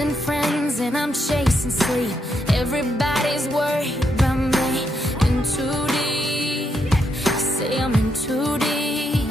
losing friends and I'm chasing sleep. Everybody's worried about me. In too deep I Say I'm in too deep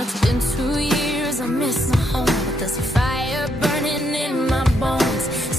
It's been two years, I miss my home But there's a fire burning in my bones.